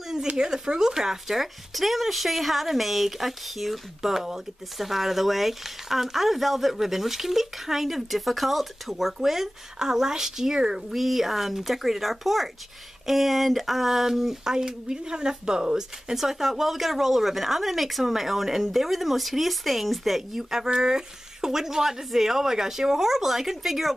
Lindsay here, the Frugal Crafter. Today I'm going to show you how to make a cute bow. I'll get this stuff out of the way. Um, out of velvet ribbon, which can be kind of difficult to work with. Uh, last year we um, decorated our porch and um, I we didn't have enough bows and so I thought well we got a roll of ribbon I'm gonna make some of my own and they were the most hideous things that you ever wouldn't want to see oh my gosh they were horrible I couldn't figure out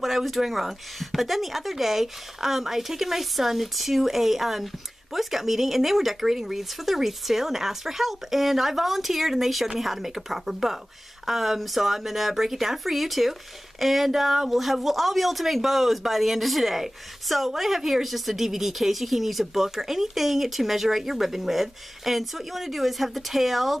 what I was doing wrong but then the other day um, I had taken my son to a um, Boy Scout meeting and they were decorating wreaths for the wreath sale and asked for help and I volunteered and they showed me how to make a proper bow. Um, so I'm gonna break it down for you too and uh, we'll have we'll all be able to make bows by the end of today. So what I have here is just a DVD case. You can use a book or anything to measure out your ribbon with and so what you want to do is have the tail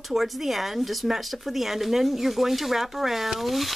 towards the end just matched up with the end and then you're going to wrap around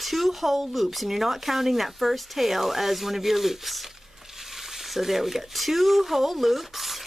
two whole loops and you're not counting that first tail as one of your loops. So there we got two whole loops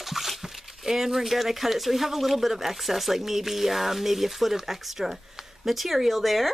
and we're gonna cut it. So we have a little bit of excess like maybe um, maybe a foot of extra material there.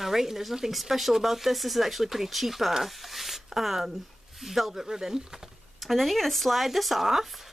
All right and there's nothing special about this. This is actually pretty cheap uh, um, velvet ribbon. And then you're gonna slide this off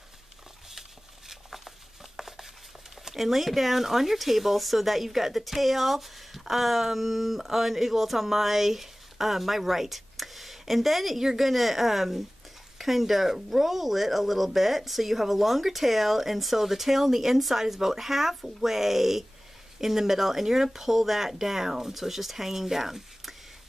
and lay it down on your table so that you've got the tail um, on well it's on my uh, my right. And then you're gonna um, kind of roll it a little bit so you have a longer tail and so the tail on the inside is about halfway in the middle and you're gonna pull that down so it's just hanging down.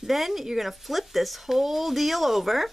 Then you're gonna flip this whole deal over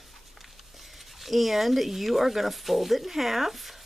and you are gonna fold it in half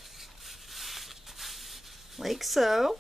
like so.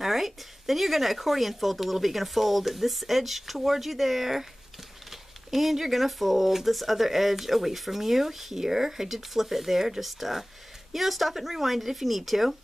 All right, then you're gonna accordion fold a little bit. You're gonna fold this edge towards you there and you're gonna fold this other edge away from you here. I did flip it there, just uh, you know, stop it and rewind it if you need to.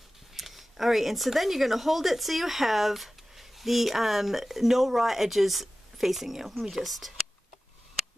All right, and so then you're gonna hold it so you have the um, no raw edges facing you. Let me just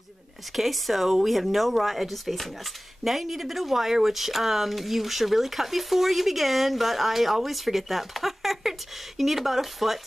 zoom in this. Okay, so we have no raw edges facing us. Now you need a bit of wire, which um, you should really cut before you begin, but I always forget that part. you need about a foot,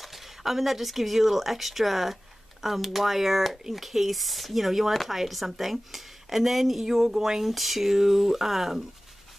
um, and that just gives you a little extra um, wire in case you know you want to tie it to something and then you're going to um,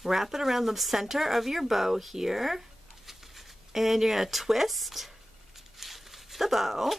wrap it around the center of your bow here and you're going to twist the bow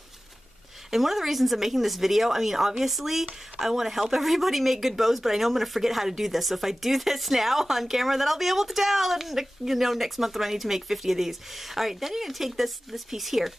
and one of the reasons I'm making this video, I mean, obviously, I want to help everybody make good bows, but I know I'm going to forget how to do this. So if I do this now on camera, then I'll be able to tell. And, you know, next month when I need to make 50 of these. All right, then you're going to take this, this piece here,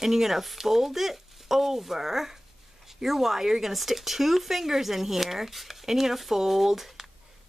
and you're going to fold it over your wire. You're going to stick two fingers in here and you're going to fold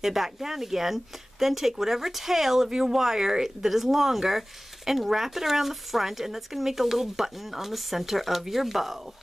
it back down again. Then take whatever tail of your wire that is longer and wrap it around the front and that's going to make a little button on the center of your bow.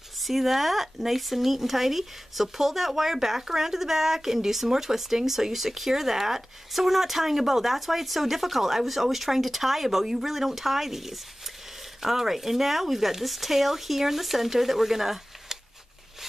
See that? Nice and neat and tidy. So pull that wire back around to the back and do some more twisting so you secure that. So we're not tying a bow. That's why it's so difficult. I was always trying to tie a bow. You really don't tie these. All right, and now we've got this tail here in the center that we're gonna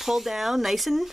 pull down nice and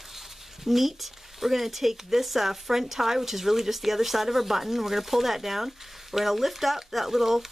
neat. We're gonna take this uh, front tie, which is really just the other side of our button, we're gonna pull that down. We're gonna lift up that little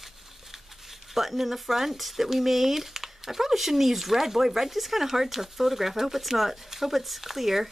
button in the front that we made. I probably shouldn't have used red. Boy, red is kind of hard to photograph. I hope it's not, hope it's clear.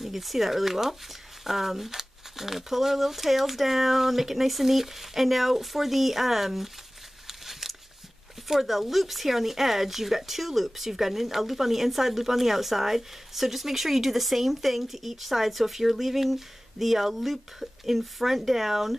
You can see that really well. Um, I'm gonna pull our little tails down, make it nice and neat. And now for the um, for the loops here on the edge, you've got two loops. You've got a loop on the inside, loop on the outside. So just make sure you do the same thing to each side. So if you're leaving the uh, loop in front down,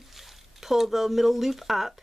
pull the middle loop up.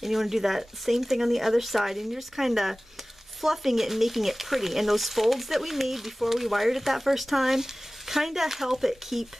And you want to do that same thing on the other side. And you're just kind of fluffing it and making it pretty. And those folds that we made before we wired it that first time kind of help it keep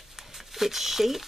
its shape.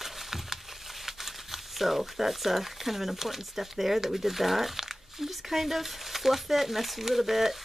So that's a kind of an important step there that we did that and just kind of fluff it, mess with it a bit.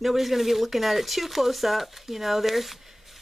Nobody's going to be looking at it too close up. You know, there's,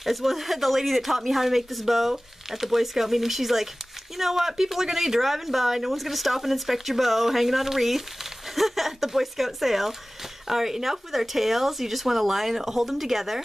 as one, the lady that taught me how to make this bow at the Boy Scout meeting, she's like, you know what, people are going to be driving by, no one's going to stop and inspect your bow hanging on a wreath at the Boy Scout sale. Alright, now with our tails, you just want to line, hold them together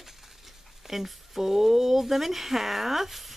and fold them in half.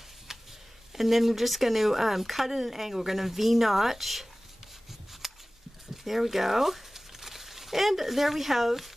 And then we're just going to um, cut at an angle. We're going to V-notch there we go. And there we have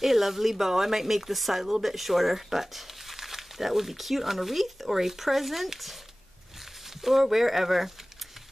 a lovely bow. I might make this side a little bit shorter, but that would be cute on a wreath or a present or wherever.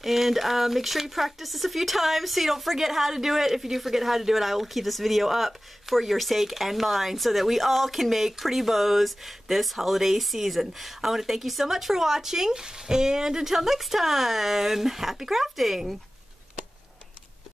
And uh, make sure you practice this a few times so you don't forget how to do it. If you do forget how to do it, I will keep this video up for your sake and mine so that we all can make pretty bows this holiday season. I want to thank you so much for watching, and until next time, happy crafting!